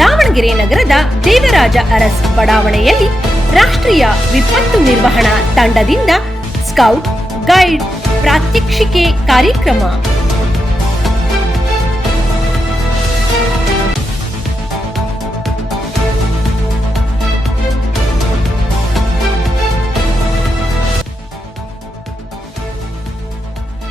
ದಾವಣಗೆರೆ ನಗರದ ದೇವರಾಜ ಅರಸ್ ಬಡಾವಣೆಯಲ್ಲಿ ರಾಷ್ಟ್ರೀಯ ವಿಪತ್ತು ನಿರ್ವಹಣಾ ತಂಡದಿಂದ ಸ್ಕೌಟ್ ಗೈಡ್ ಪ್ರಾತ್ಯಕ್ಷಿಕೆ ಕಾರ್ಯಕ್ರಮ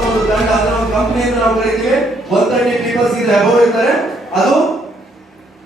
ಒಂದು ತಂಡ ಅಂದ್ರೆ ಒಂದು ಕಂಪನಿಯಿಂದ ನಾವು ಕರಿತೀವಿ ಒನ್ ತರ್ಟಿ ಪೀಪಲ್ಸ್ ಇದೆ ಅಬೌವ್ ಇರ್ತಾರೆ. ಅದು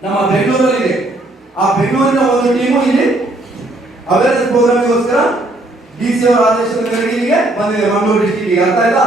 ನಮ್ಮ ಬೆಂಗಳೂರಲ್ಲಿ ಇದೆ ಆ ಬೆಂಗಳೂರಿನ ಒಂದು ಟೀಮು ಇಲ್ಲಿ ಅವೇರ್ನೆಸ್ ಪ್ರೋಗ್ರಾಮ್ಗೋಸ್ಕರ ಡಿ ಸಿ ಅವರ ಆದೇಶದ ಮೇರೆಗೆ ಇಲ್ಲಿಗೆ ಬಂದಿದೆ, ಮಂಗಳೂರು ಡಿಸ್ಟಿಕ್ಗೆ ಅರ್ಥ ಆಯ್ತಾ?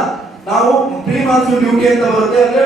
ನಾವು ಪ್ರೀ ಮಾನ್ಸೂನ್ ಡ್ಯೂಟಿ ಅಂತ ಬರುತ್ತೆ ಅಂದ್ರೆ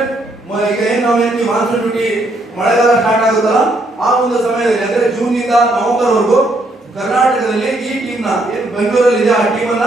ಈಗ ಏನ್ ನಾವು ಹೇಳ್ತೀವಿ ಮಾನ್ಸೂನ್ ಡ್ಯೂಟಿ ಮಳೆಗಾಲ ಸ್ಟಾರ್ಟ್ ಆಗುತ್ತಲ್ಲ, ಆ ಒಂದು ಸಮಯದಲ್ಲಿ, ಅಂದ್ರೆ ಜೂನ್ನಿಂದ ನವೆಂಬರ್ ವರೆಗೂ ಕರ್ನಾಟಕದಲ್ಲಿ ಈ ಟೀಮ್ನ ಏನು ಬೆಂಗಳೂರಲ್ಲಿ ಇದೆ ಆ ಟೀಮ್ ಅನ್ನ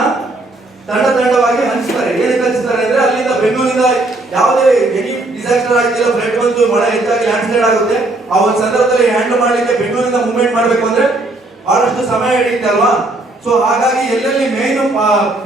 ತಂಡ ತಂಡವಾಗಿ ಹಂಚ್ತಾರೆ. ಏನಕ್ಕೆ ಹಂಚ್ತಾರೆ ಅಂದ್ರೆ ಅಲ್ಲಿಂದ ಬೆಂಗಳೂರಿಂದ ಯಾವುದೇ ಎನಿ ಡಿಸಾಸ್ಟರ್ ಆಗಿಲ್ಲ ಫ್ಲಡ್ ಬಂದು ಮಳೆ ಹೆಚ್ಚಾಗಿ ಲ್ಯಾಂಡ್ ಆಗುತ್ತೆ. ಆ ಒಂದು ಸಂದರ್ಭದಲ್ಲಿ ಹ್ಯಾಂಡಲ್ ಮಾಡ್ಲಿಕ್ಕೆ ಬೆಂಗಳೂರಿಂದ ಮೂವ್ಮೆಂಟ್ ಮಾಡಬೇಕು ಅಂದ್ರೆ ಬಹಳಷ್ಟು ಸಮಯ ಹಿಡಿಯುತ್ತೆ ಅಲ್ವಾ? ಸೊ ಹಾಗಾಗಿ ಎಲ್ಲೆಲ್ಲಿ ಮೇನ್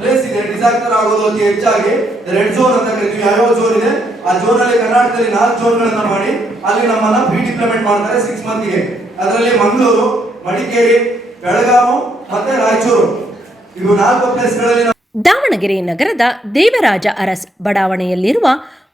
ಪ್ಲೇಸ್ ಇದೆ ಡಿಸಾಸ್ಟರ್ ಆಗೋದು ಅತಿ ಹೆಚ್ಚಾಗಿ ರೆಡ್ ಝೋನ್ ಅಂತ ಕರಿತೀವಿ. ಯಾವ ಝೋನ್ ಇದೆ? ಆ ಝೋನ್ ಅಲ್ಲಿ ಕರ್ನಾಟಕದಲ್ಲಿ ನಾಲ್ಕು ಝೋನ್ ಗಳನ್ನ ಮಾಡಿ, ಅಲ್ಲಿ ನಮ್ಮನ್ನ ಪ್ರೀ ಡಿಪ್ಲೋಮೆಂಟ್ ಮಾಡ್ತಾರೆ ಸಿಕ್ಸ್ ಮಂತ್ಗೆ ಅದರಲ್ಲಿ ಮಂಗಳೂರು, ಮಡಿಕೇರಿ ಬೆಳಗಾವಿ ಮತ್ತೆ ರಾಯಚೂರು. ಇವು ನಾಲ್ಕು ಪ್ಲೇಸ್ಗಳಲ್ಲಿ ದಾವಣಗೆರೆ ನಗರದ ದೇವರಾಜ ಅರಸ್ ಬಡಾವಣೆಯಲ್ಲಿರುವ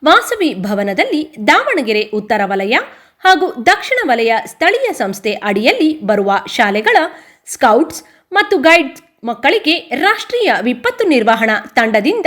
ವಾಸವಿ ಭವನದಲ್ಲಿ ದಾವಣಗೆರೆ ಉತ್ತರ ವಲಯ ಹಾಗೂ ದಕ್ಷಿಣ ವಲಯ ಸ್ಥಳೀಯ ಸಂಸ್ಥೆ ಅಡಿಯಲ್ಲಿ ಬರುವ ಶಾಲೆಗಳ ಸ್ಕೌಟ್ಸ್ ಮತ್ತು ಗೈಡ್ಸ್ ಮಕ್ಕಳಿಗೆ ರಾಷ್ಟ್ರೀಯ ವಿಪತ್ತು ನಿರ್ವಹಣಾ ತಂಡದಿಂದ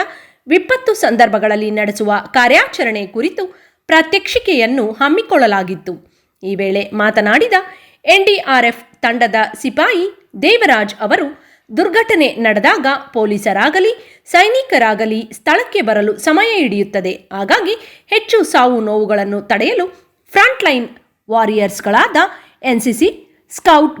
ವಿಪತ್ತು ಸಂದರ್ಭಗಳಲ್ಲಿ ನಡೆಸುವ ಕಾರ್ಯಾಚರಣೆ ಕುರಿತು ಪ್ರಾತ್ಯಕ್ಷಿಕೆಯನ್ನು ಹಮ್ಮಿಕೊಳ್ಳಲಾಗಿತ್ತು. ಈ ವೇಳೆ ಮಾತನಾಡಿದ ಎನ್ಡಿಆರ್ಎಫ್ ತಂಡದ ಸಿಪಾಯಿ ದೇವರಾಜ್ ಅವರು ದುರ್ಘಟನೆ ನಡೆದಾಗ ಪೊಲೀಸರಾಗಲಿ, ಸೈನಿಕರಾಗಲಿ ಸ್ಥಳಕ್ಕೆ ಬರಲು ಸಮಯ ಹಿಡಿಯುತ್ತದೆ. ಹಾಗಾಗಿ ಹೆಚ್ಚು ಸಾವು ನೋವುಗಳನ್ನು ತಡೆಯಲು ಫ್ರಂಟ್ಲೈನ್ ವಾರಿಯರ್ಸ್ಗಳಾದ ಎನ್ಸಿಸಿ ಸ್ಕೌಟ್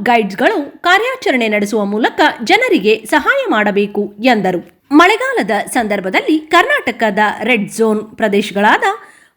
ಗೈಡ್ಸ್ಗಳು ಕಾರ್ಯಾಚರಣೆ ನಡೆಸುವ ಮೂಲಕ ಜನರಿಗೆ ಸಹಾಯ ಮಾಡಬೇಕು ಎಂದರು. ಮಳೆಗಾಲದ ಸಂದರ್ಭದಲ್ಲಿ ಕರ್ನಾಟಕದ ರೆಡ್ ಝೋನ್ ಪ್ರದೇಶಗಳಾದ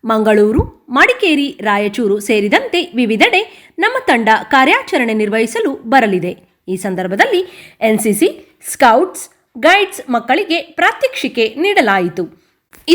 ಮಂಗಳೂರು, ಮಡಿಕೇರಿ, ರಾಯಚೂರು ಸೇರಿದಂತೆ ವಿವಿಧೆಡೆ ನಮ್ಮ ತಂಡ ಕಾರ್ಯಾಚರಣೆ ನಿರ್ವಹಿಸಲು ಬರಲಿದೆ. ಈ ಸಂದರ್ಭದಲ್ಲಿ ಎನ್ಸಿಸಿ ಸ್ಕೌಟ್ಸ್, ಗೈಡ್ಸ್ ಮಕ್ಕಳಿಗೆ ಪ್ರಾತ್ಯಕ್ಷಿಕೆ ನೀಡಲಾಯಿತು.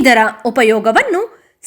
ಇದರ ಉಪಯೋಗವನ್ನು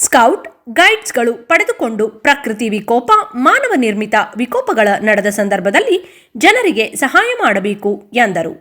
ಸ್ಕೌಟ್, ಗೈಡ್ಸ್ಗಳು ಪಡೆದುಕೊಂಡು ಪ್ರಕೃತಿ ವಿಕೋಪ, ಮಾನವ ನಿರ್ಮಿತ ವಿಕೋಪಗಳ ನಡೆದ ಸಂದರ್ಭದಲ್ಲಿ ಜನರಿಗೆ ಸಹಾಯ ಮಾಡಬೇಕು ಎಂದರು.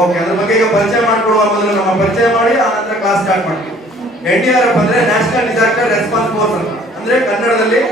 ಓಕೆ, ಅದ್ರ ಬಗ್ಗೆ ಈಗ ಪರಿಚಯ ಮಾಡಿಕೊಡುವ ಮೊದಲು ನಮ್ಮ ಪರಿಚಯ ಮಾಡಿ, ಆನಂತರ ಕ್ಲಾಸ್ ಸ್ಟಾರ್ಟ್ ಮಾಡ್ತೀವಿ. ಎನ್ ಅಂದ್ರೆ ನ್ಯಾಷನಲ್ ಡಿಸಾಸ್ಟರ್ ರೆಸ್ಪಾನ್ಸ್ ಫೋರ್ಸ್ ಅಂದ್ರೆ ಕನ್ನಡದಲ್ಲಿ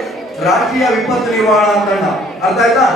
ರಾಷ್ಟ್ರೀಯ ವಿಪತ್ತು ನಿರ್ವಹಣಾ ತಂಡ. ಅರ್ಥ ಆಯ್ತಾ?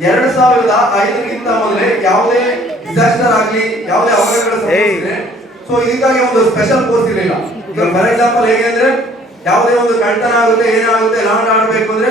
ಎರಡ್ ಸಾವಿರದ ಐದಕ್ಕಿಂತ ಮೊದಲೇ ಯಾವುದೇ ಡಿಸಾಸ್ಟರ್ ಆಗಲಿ, ಯಾವುದೇ ಸಂಭವಿಸಿದ್ರೆ, ಸೊ ಇದಕ್ಕಾಗಿ ಒಂದು ಸ್ಪೆಷಲ್ ಕೋರ್ಸ್ ಇರಲಿಲ್ಲ. ಈಗ ಫಾರ್ ಎಕ್ಸಾಂಪಲ್ ಹೇಗೆ ಅಂದ್ರೆ, ಯಾವುದೇ ಒಂದು ಕಳ್ತನ ಆಗುತ್ತೆ ಏನಾಗುತ್ತೆ ಲಾಂಡ್ ಆಡಬೇಕು ಅಂದ್ರೆ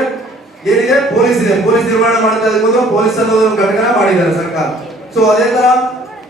ಏನಿದೆ? ಪೊಲೀಸ್ ಇದೆ. ಪೊಲೀಸ್ ನಿರ್ವಹಣೆ ಮಾಡುತ್ತೆ ಪೊಲೀಸ್ ಅನ್ನೋದು ಒಂದು ಘಟಕನ ಮಾಡಿದ್ದಾರೆ ಸರ್ಕಾರ. ಸೊ ಅದೇ ತರ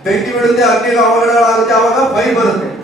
ಬೆಂಕಿ ಬಿಡುತ್ತೆ ಅಗ್ನಿ ಅವಘಡಗಳಾಗುತ್ತೆ ಅವಾಗ ಬೈ ಬರುತ್ತೆ.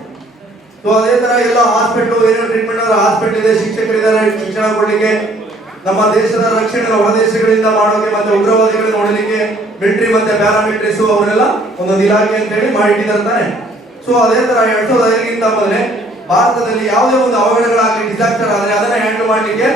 ಸೊ ಅದೇ ತರ ಎಲ್ಲ ಹಾಸ್ಪಿಟಲ್ ಏನೇನು ಟ್ರೀಟ್ಮೆಂಟ್ ಆದ್ರೆ ಹಾಸ್ಪಿಟಲ್ ಇದೆ ಶಿಕ್ಷಕರಿದ್ದಾರೆ ಶಿಕ್ಷಣ ಕೊಡಲಿಕ್ಕೆ. ನಮ್ಮ ದೇಶದ ರಕ್ಷಣೆ ಹೊರ ದೇಶಗಳಿಂದ ಮಾಡೋಕೆ ಮತ್ತೆ ಉಗ್ರವಾದಿಗಳನ್ನ ನೋಡಲಿಕ್ಕೆ ಮಿಲಿಟರಿ ಮತ್ತೆ ಪ್ಯಾರಾಮಿಲಿಟರೀಸ್ ಅವರೆಲ್ಲ ಒಂದೊಂದು ಇಲಾಖೆ ಅಂತ ಹೇಳಿ ಮಾಡಿಟ್ಟಿದ್ದಾರೆ ಸೊ ಅದೇ ತರ ಎರಡ್ ಸಾವಿರದ ಐದಕ್ಕಿಂತ ಮೊದಲೇ ಭಾರತದಲ್ಲಿ ಯಾವುದೇ ಒಂದು ಅವಘಡಗಳಾಗಲಿ ಡಿಸಾಸ್ಟರ್ ಆದ್ರೆ ಅದನ್ನ ಹ್ಯಾಂಡಲ್ ಮಾಡಲಿಕ್ಕೆ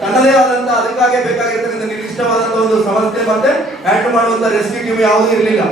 ತನ್ನದೇ ಆದಂತ ಅದಕ್ಕಾಗಿ ಬೇಕಾಗಿರ್ತಕ್ಕಂಥ ನಿರ್ದಿಷ್ಟವಾದಂತ ಒಂದು ಸಂಸ್ಥೆ ಮತ್ತೆ ಹ್ಯಾಂಡಲ್ ಮಾಡುವಂತ ರೆಸ್ಕ್ಯೂ ಟೀಮ್ ಯಾವುದೂ ಇರಲಿಲ್ಲ.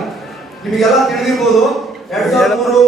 ನಿಮಗೆಲ್ಲ ತಿಳಿದಿರ್ಬೋದು, ಎರಡ್ ಸಾವಿರದ ಮೂರು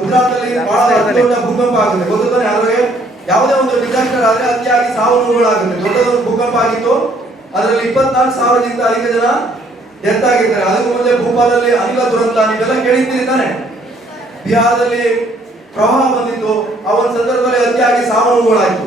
ಗುಜರಾತ್ ಅಲ್ಲಿ ಬಹಳ ದೊಡ್ಡ ಭೂಕಂಪ ಆಗುತ್ತೆ ಗೊತ್ತಾನೆ ಆದರೆ ಯಾವುದೇ ಒಂದು ಡಿಸಾಸ್ಟರ್ ಆದ್ರೆ ಅತಿಯಾಗಿ ಸಾವು ನೋವುಗಳಾಗುತ್ತೆ. ದೊಡ್ಡದೊಂದು ಭೂಕಂಪ ಆಗಿತ್ತು. ಅದರಲ್ಲಿ ಇಪ್ಪತ್ನಾಲ್ಕು ಸಾವಿರದಿಂದ ಅಧಿಕ ಜನ ಡೆತ್ ಆಗಿದ್ದಾರೆ. ಅದಕ್ಕೂ ಮುಂದೆ ಭೂಪಾಲದಲ್ಲಿ ಅನಿಲ ದುರಂತ ನೀವೆಲ್ಲ ಕೇಳಿದ್ದೀರಿ ತಾನೆ. ಬಿಹಾರದಲ್ಲಿ ಪ್ರವಾಹ ಬಂದಿತ್ತು. ಆ ಒಂದು ಸಂದರ್ಭದಲ್ಲಿ ಅತಿಯಾಗಿ ಸಾವು ನೋವುಗಳಾಯಿತು.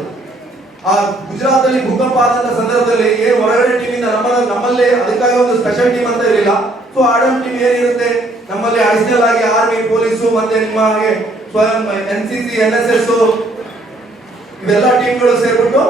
ಆ ಗುಜರಾತ್ ಅಲ್ಲಿ ಭೂಕಂಪ ಆದಂತ ಸಂದರ್ಭದಲ್ಲಿ ಏನು ಹೊರಗಡೆ ಟೀಮ್ ಇಂದ ನಮ್ಮ ನಮ್ಮಲ್ಲೇ ಅದಕ್ಕಾಗಿ ಒಂದು ಸ್ಪೆಷಲ್ ಟೀಮ್ ಅಂತ ಇರಲಿಲ್ಲ. ಸೊ ನಮ್ಮಲ್ಲಿ ಅಡಿಷನಲ್ ಆಗಿ ಆರ್ಮಿ ಪೊಲೀಸು ಮತ್ತೆ ನಿಮ್ಮ ಹಾಗೆ ಸ್ವಯಂ N C C, N S S ಇವೆಲ್ಲ ಟೀಮ್ಗಳು ಸೇರ್ಬಿಟ್ಟು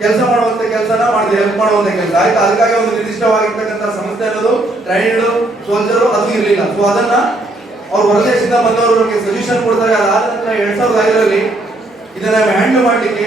ಕೆಲಸ ಮಾಡುವಂತ ಕೆಲಸನ ಮಾಡಿದೆ ಹೆಲ್ಪ್ ಮಾಡುವಂತ ಕೆಲಸ. ಆಯ್ತಾ? ಅದಕ್ಕಾಗಿ ಒಂದು ನಿರ್ದಿಷ್ಟವಾಗಿರ್ತಕ್ಕಂಥ ಸಂಸ್ಥೆ ಅನ್ನೋದು ಟ್ರೈನ್ಡ್ ಸೋಲ್ಜರು ಅದು ಇರಲಿಲ್ಲ. ಸೊ ಅದನ್ನ ಅವ್ರು ಹೊರದೇಶದಿಂದ ಬಂದವರು ಸಜೆಷನ್ ಕೊಡ್ತಾರೆ. ಅದಾದ ನಂತರ ಎರಡ್ ಸಾವಿರದ ಐದರಲ್ಲಿ ಇದನ್ನ ಹ್ಯಾಂಡಲ್ ಮಾಡಲಿಕ್ಕೆ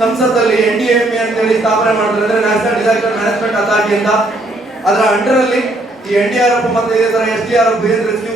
ಸಂಸತ್ತಲ್ಲಿ ಎನ್ ಡಿ ಎಂ ಎ ಅಂತ ಹೇಳಿ ಸ್ಥಾಪನೆ ಮಾಡ್ತಾರೆ. ಅಂದ್ರೆ ನ್ಯಾಷನಲ್ ಡಿಸಾಸ್ಟರ್ ಮ್ಯಾನೇಜ್ಮೆಂಟ್ ಅಥಾರಿಟಿ ಅಂತ. ಅದರ ಅಂಡರ್ ಅಲ್ಲಿ ಈ ಎನ್ ಡಿ ಆರ್ ಎಫ್ ಮತ್ತೆ ಇದೇ ತರ ಎಸ್ ಡಿ ಆರ್ ಎಫ್ ಬೇರೆ ರೆಸ್ಕ್ಯೂ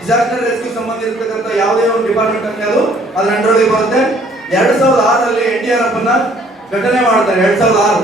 ಡಿಸಾಸ್ಟರ್ ರೆಸ್ಕ್ಯೂ ಸಂಬಂಧ ಇರತಕ್ಕಂಥ ಯಾವುದೇ ಒಂದು ಡಿಪಾರ್ಟ್ಮೆಂಟ್ ಅಂತ ಅದು ಅದರ ಅಂಡರ್ ಅಲ್ಲಿ ಬರುತ್ತೆ. ಎರಡ್ ಸಾವಿರದ ಆರಲ್ಲಿ ಎನ್ ಡಿ ಆರ್ ಎಫ್ ಅನ್ನ ಘಟನೆ ಮಾಡ್ತಾರೆ, ಎರಡ್ ಸಾವಿರದ ಆರು.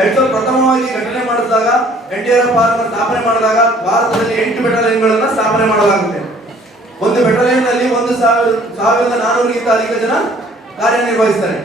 ಎರಡ್ ಸಾವಿರದ ಪ್ರಥಮವಾಗಿ ಘಟನೆ ಮಾಡಿದಾಗ ಎನ್ ಡಿ ಆರ್ ಎಫ್ ಅನ್ನ ಸ್ಥಾಪನೆ ಮಾಡಿದಾಗ ಭಾರತದಲ್ಲಿ ಎಂಟು ಬೆಟಾಲಿಯನ್ಗಳನ್ನ ಸ್ಥಾಪನೆ ಮಾಡಲಾಗುತ್ತೆ. ಒಂದು ಬೆಟಾಲಿಯನ್ ಅಲ್ಲಿ ಒಂದು ಸಾವಿರ, ಸಾವಿರದ ನಾನೂರಿಗಿಂತ ಅಧಿಕ ಜನ ಕಾರ್ಯನಿರ್ವಹಿಸ್ತಾರೆ.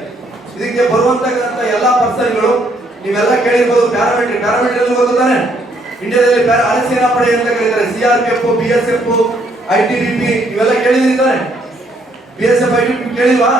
ಇದಕ್ಕೆ ಬರುವಂತಕ್ಕಂಥ ಎಲ್ಲಾ ಪರ್ಸನ್ಗಳು ನೀವೆಲ್ಲ ಕೇಳಿರ್ಬೋದು ಪ್ಯಾರಾಮಿಲಿಟರಿ ಪ್ಯಾರಾಮಿಲಿಟರಿ ಅಲ್ಲಿ ಇಂಡಿಯಾದಲ್ಲಿ ಪ್ಯಾರ ಸೇನಾ ಪಡೆ ಅಂತ ಕರೀತಾರೆ C R P F B S F I T B P ಇವೆಲ್ಲ ಕೇಳಿದಿದ್ದಾರೆ. B S F I T ಕೇಳಿಲ್ವಾ?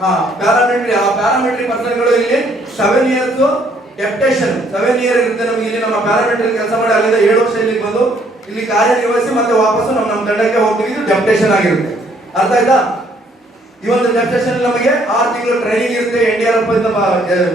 ಹಾ, ಪ್ಯಾರಾಮಿಲಿಟರಿ, ಆ ಪ್ಯಾರಾಮಿಲಿಟರಿ ಪರ್ಸನ್ಗಳು ಇಲ್ಲಿ seven years deputation seven year ಇರುತ್ತೆ ನಮ್ಗೆ ಇಲ್ಲಿ ನಮ್ಮ ಪ್ಯಾರಾಮಿಲಿಟರಿ ಕೆಲಸ ಮಾಡಿ ಅಲ್ಲಿಂದ ಏಳು ವರ್ಷ ಇಲ್ಲಿಗೆ ಬಂದು ಇಲ್ಲಿ ಕಾರ್ಯನಿರ್ವಹಿಸಿ ಮತ್ತೆ ವಾಪಸ್ಸು ನಮ್ಮ ನಮ್ಮ ತಂಡಕ್ಕೆ ಹೋಗ್ತೀವಿ. ಇದು ಡೆಪ್ಟೇಷನ್ ಆಗಿರುತ್ತೆ. ಅರ್ಥ ಆಯ್ತಾ? ಈ ಒಂದು ಡೆಪ್ಟೇಷನ್ ನಮಗೆ ಆರು ತಿಂಗಳ ಟ್ರೈನಿಂಗ್ ಇರುತ್ತೆ. ಎನ್ ಡಿ ಆರ್ ಎಫ್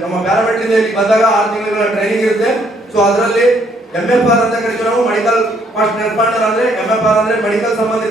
ನಮ್ಮ ಪ್ಯಾರಾಮೆಟ್ರಿಯಿಂದ ಇಲ್ಲಿ ಬಂದಾಗ ಆರು ತಿಂಗಳ ಟ್ರೈನಿಂಗ್ ಇರುತ್ತೆ. ಸೊ ಅದರಲ್ಲಿ ಎಂ ಎಫ್ ಆರ್ ಅಂತ ಕರಿತೀವಿ ನಾವು ಮೆಡಿಕಲ್ ಫಸ್ಟ್ ರೆಸ್ಪಾಂಡರ್ ಅಂದ್ರೆ ಎಂ ಎಫ್ ಅಂದ್ರೆ ಮೆಡಿಕಲ್ ಸಂಬಂಧ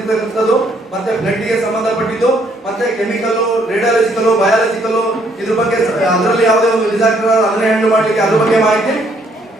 ಮತ್ತೆ ಬ್ಲಡ್ಗೆ ಸಂಬಂಧಪಟ್ಟಿದ್ದು, ಮತ್ತೆ ಕೆಮಿಕಲ್ ರೇಡಿಯಾಲಜಿಕಲ್ ಬಯಾಲಜಿಕಲ್ ಇದ್ರ ಬಗ್ಗೆ ಅದರಲ್ಲಿ ಯಾವುದೇ ಒಂದು ಡಿಸಾಸ್ಟರ್ ಅಂದ್ರೆ ಹ್ಯಾಂಡಲ್ ಮಾಡ್ಲಿಕ್ಕೆ ಅದ್ರ ಬಗ್ಗೆ ಮಾಹಿತಿ,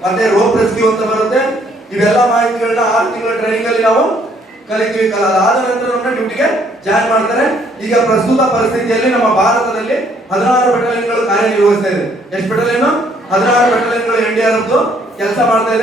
ಮತ್ತೆ ರೋಪ್ ರೆಸ್ಕ್ಯೂ ಅಂತ ಬರುತ್ತೆ. ಇವೆಲ್ಲ ಮಾಹಿತಿಗಳನ್ನ ಆರು ತಿಂಗಳ ಟ್ರೈನಿಂಗ್ ಅಲ್ಲಿ ನಾವು ಕಲಿತೀವಿ. ಕಲ ಆದ ನಂತರ ನಮ್ಮನ್ನ ಡ್ಯೂಟಿಗೆ ಜಾಯ್ನ್ ಮಾಡ್ತಾರೆ. ಈಗ ಪ್ರಸ್ತುತ ಪರಿಸ್ಥಿತಿಯಲ್ಲಿ ನಮ್ಮ ಭಾರತದಲ್ಲಿ ಹದಿನಾರು ಬೆಟಲಿಯನ್ಗಳು ಕಾರ್ಯನಿರ್ವಹಿಸ್ತಾ ಇದೆ. ಎಷ್ಟು ಬೆಟಲಿಯನ್ ಹದಿನಾರು ಬೆಟಲಿಯನ್ಗಳು ಎನ್ ಡಿ ಆರ್ ಕೆಲಸ ಮಾಡ್ತಾ ಇದೆ.